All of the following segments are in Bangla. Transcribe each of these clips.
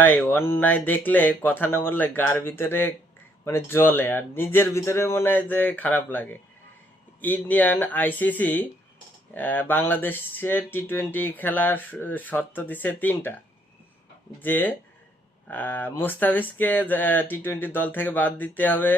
ভাই, অন্যায় দেখলে কথা না বললে গার ভিতরে মানে জলে আর নিজের ভিতরে মনে হয় যে খারাপ লাগে। ইন্ডিয়ান আইসিসি বাংলাদেশে টি টোয়েন্টি খেলার শর্ত দিছে তিনটা। যে মুস্তাফিজকে টি টোয়েন্টি দল থেকে বাদ দিতে হবে।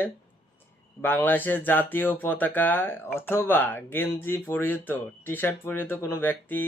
বাংলাদেশের জাতীয় পতাকা অথবা গেঞ্জি পরিহিত টি শার্ট পরিহিত কোনো ব্যক্তি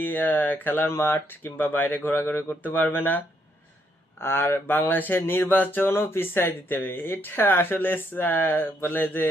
খেলার মাঠ কিংবা বাইরে ঘোরাঘুরি করতে পারবে না। আর বাংলাদেশের নির্বাচনও পিছাই দিতে হবে। এটা আসলে বলে যে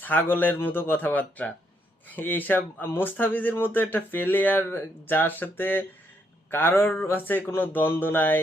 ছাগলের মতো কথাবার্তা। এইসব মুস্তাফিজের মতো একটা প্লেয়ার যার সাথে কারোর হচ্ছে কোনো দ্বন্দ্ব নাই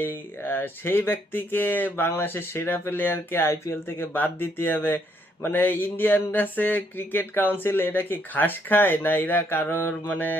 সেই ব্যক্তিকে বাংলাদেশের সেরা প্লেয়ারকে আইপিএল থেকে বাদ দিতে হবে। মানে ইন্ডিয়ান আছে ক্রিকেট কাউন্সিল এটা কি ঘাস খায় না এরা কারোর মানে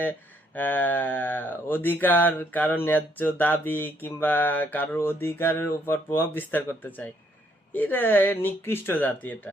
অধিকার কারও ন্যায্য দাবি কিংবা কারোর অধিকারের উপর প্রভাব বিস্তার করতে চায়। এটা নিকৃষ্ট জাতি এটা।